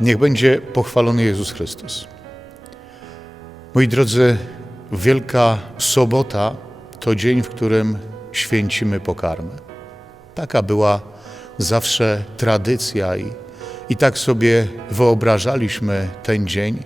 Niech będzie pochwalony Jezus Chrystus. Moi drodzy, Wielka Sobota to dzień, w którym święcimy pokarmy. Taka była zawsze tradycja i, i tak sobie wyobrażaliśmy ten dzień,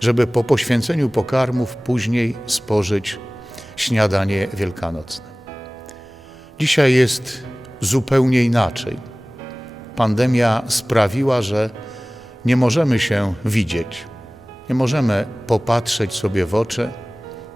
żeby po poświęceniu pokarmów później spożyć śniadanie wielkanocne. Dzisiaj jest zupełnie inaczej. Pandemia sprawiła, że nie możemy się widzieć, nie możemy popatrzeć sobie w oczy,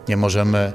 nie możemy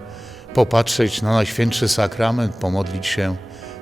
popatrzeć na Najświętszy Sakrament, pomodlić się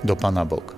do Pana Boga.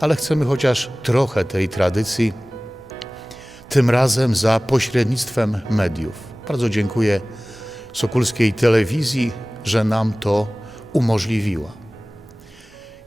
Ale chcemy chociaż trochę tej tradycji, tym razem za pośrednictwem mediów. Bardzo dziękuję Sokulskiej Telewizji, że nam to umożliwiła.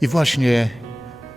I właśnie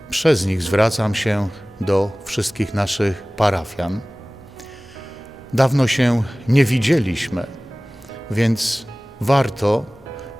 przez nich zwracam się do wszystkich naszych parafian. Dawno się nie widzieliśmy, więc warto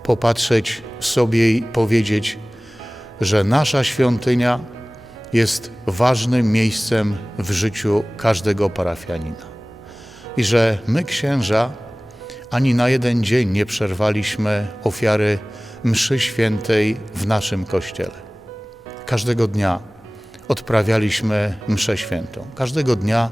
popatrzeć sobie i powiedzieć, że nasza świątynia jest ważnym miejscem w życiu każdego parafianina. I że my, księża, ani na jeden dzień nie przerwaliśmy ofiary mszy świętej w naszym kościele. Każdego dnia odprawialiśmy mszę świętą. Każdego dnia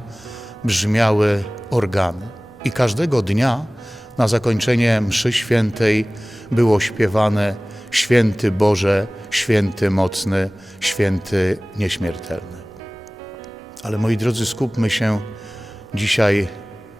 brzmiały organy. I każdego dnia na zakończenie mszy świętej było śpiewane Święty Boże, Święty Mocny, Święty Nieśmiertelny. Ale moi drodzy, skupmy się dzisiaj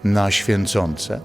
na święconce.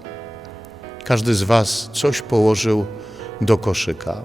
Każdy z Was coś położył do koszyka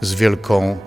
z wielką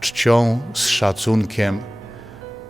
czcią, z szacunkiem.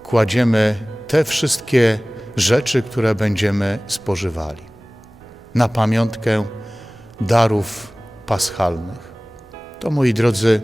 Kładziemy te wszystkie rzeczy, które będziemy spożywali. Na pamiątkę darów paschalnych. To, moi drodzy,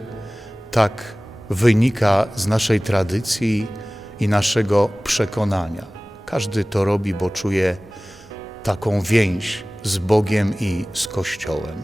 tak wynika z naszej tradycji i naszego przekonania. Każdy to robi, bo czuje taką więź z Bogiem i z Kościołem.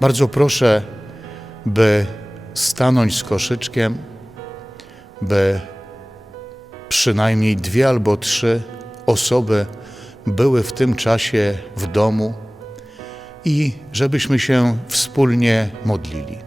Bardzo proszę, by stanąć z koszyczkiem, by przynajmniej dwie albo trzy osoby były w tym czasie w domu i żebyśmy się wspólnie modlili.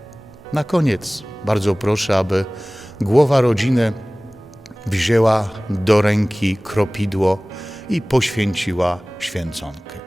Na koniec bardzo proszę, aby głowa rodziny wzięła do ręki kropidło i poświęciła święconkę.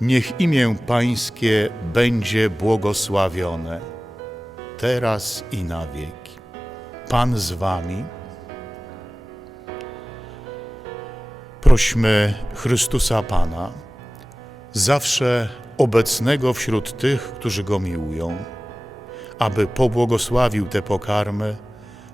Niech imię Pańskie będzie błogosławione, teraz i na wieki. Pan z Wami. Prośmy Chrystusa Pana, zawsze obecnego wśród tych, którzy Go miłują, aby pobłogosławił te pokarmy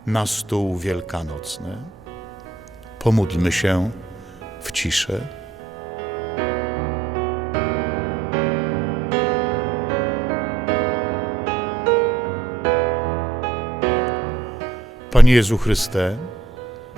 na stół wielkanocny. Pomódlmy się w ciszy. Panie Jezu Chryste,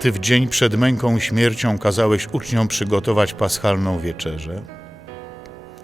Ty w dzień przed męką śmiercią kazałeś uczniom przygotować paschalną wieczerzę.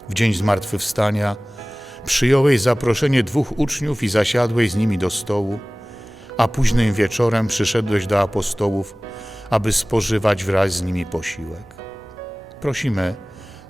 W dzień zmartwychwstania przyjąłeś zaproszenie dwóch uczniów i zasiadłeś z nimi do stołu, a późnym wieczorem przyszedłeś do apostołów, aby spożywać wraz z nimi posiłek. Prosimy,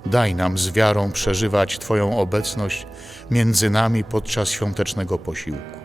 daj nam z wiarą przeżywać Twoją obecność między nami podczas świątecznego posiłku,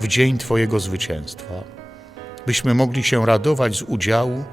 w dzień Twojego zwycięstwa, byśmy mogli się radować z udziału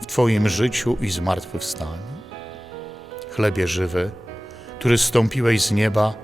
w Twoim życiu i zmartwychwstaniu. Chlebie żywy, który stąpiłeś z nieba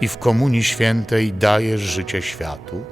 i w Komunii Świętej dajesz życie światu.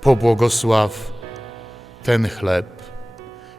Pobłogosław ten chleb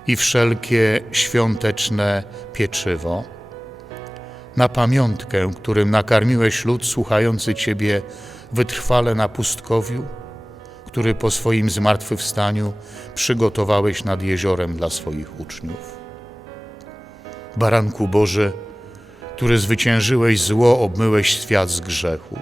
i wszelkie świąteczne pieczywo, na pamiątkę, którym nakarmiłeś lud słuchający Ciebie wytrwale na pustkowiu, który po swoim zmartwychwstaniu przygotowałeś nad jeziorem dla swoich uczniów. Baranku Boży, który zwyciężyłeś zło, obmyłeś świat z grzechu.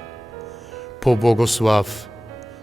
Pobłogosław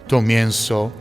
to mięso,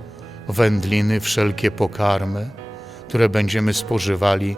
wędliny, wszelkie pokarmy, które będziemy spożywali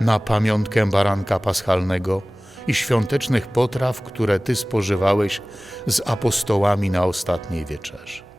na pamiątkę baranka paschalnego i świątecznych potraw, które Ty spożywałeś z apostołami na ostatniej wieczerzy.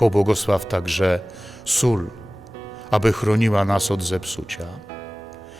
Pobłogosław także sól, aby chroniła nas od zepsucia.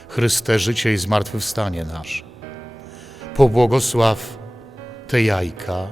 Chryste, życie i zmartwychwstanie nasze. Pobłogosław te jajka,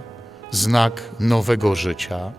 znak nowego życia,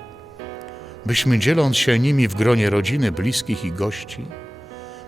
byśmy dzieląc się nimi w gronie rodziny, bliskich i gości,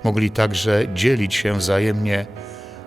mogli także dzielić się wzajemnie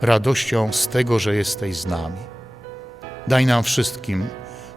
radością z tego, że jesteś z nami. Daj nam wszystkim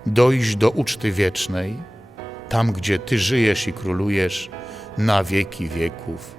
dojść do uczty wiecznej, tam gdzie Ty żyjesz i królujesz na wieki wieków.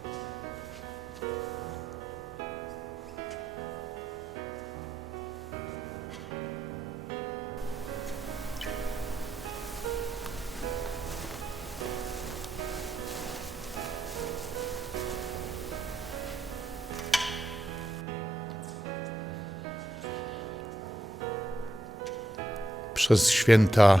Przez święta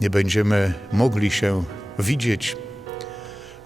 nie będziemy mogli się widzieć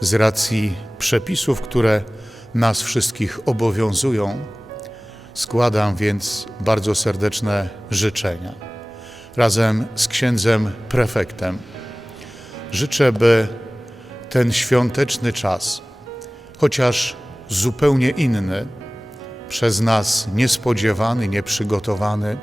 z racji przepisów, które nas wszystkich obowiązują. Składam więc bardzo serdeczne życzenia. Razem z księdzem prefektem życzę, by ten świąteczny czas, chociaż zupełnie inny, przez nas niespodziewany, nieprzygotowany,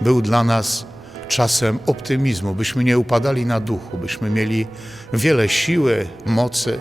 był dla nas czasem optymizmu, byśmy nie upadali na duchu, byśmy mieli wiele siły, mocy,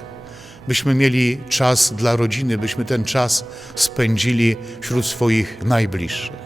byśmy mieli czas dla rodziny, byśmy ten czas spędzili wśród swoich najbliższych.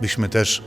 Byśmy też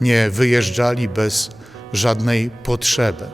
nie wyjeżdżali bez żadnej potrzeby.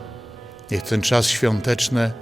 Niech ten czas świąteczny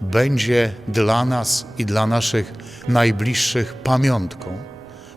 będzie dla nas i dla naszych najbliższych pamiątką,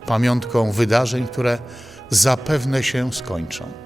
pamiątką wydarzeń, które zapewne się skończą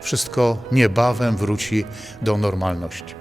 wszystko niebawem wróci do normalności.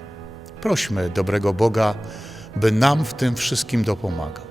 Prośmy dobrego Boga, by nam w tym wszystkim dopomagał,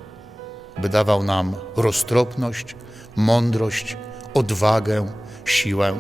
by dawał nam roztropność, mądrość, odwagę, siłę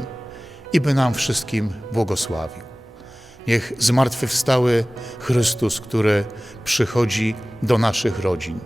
i by nam wszystkim błogosławił. Niech zmartwychwstały Chrystus, który przychodzi do naszych rodzin,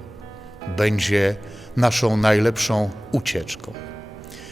będzie naszą najlepszą ucieczką.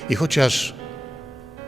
I chociaż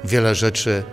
wiele rzeczy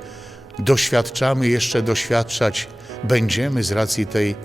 doświadczamy, jeszcze doświadczać będziemy z racji tej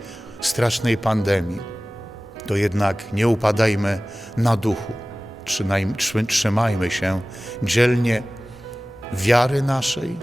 strasznej pandemii, to jednak nie upadajmy na duchu. Trzymajmy się dzielnie wiary naszej,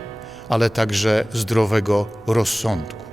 ale także zdrowego rozsądku.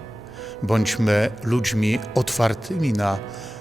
Bądźmy ludźmi otwartymi na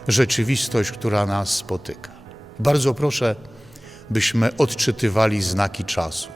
rzeczywistość, która nas spotyka. Bardzo proszę, byśmy odczytywali znaki czasu,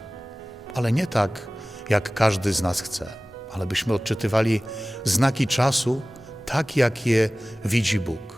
ale nie tak, jak każdy z nas chce, ale byśmy odczytywali znaki czasu tak, jak je widzi Bóg.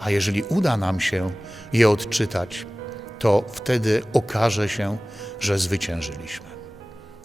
A jeżeli uda nam się je odczytać, to wtedy okaże się, że zwyciężyliśmy.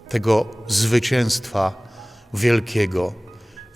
Tego zwycięstwa wielkiego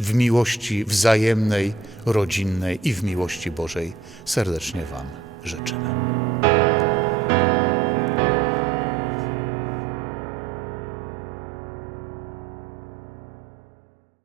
w miłości wzajemnej, rodzinnej i w miłości Bożej serdecznie Wam życzymy.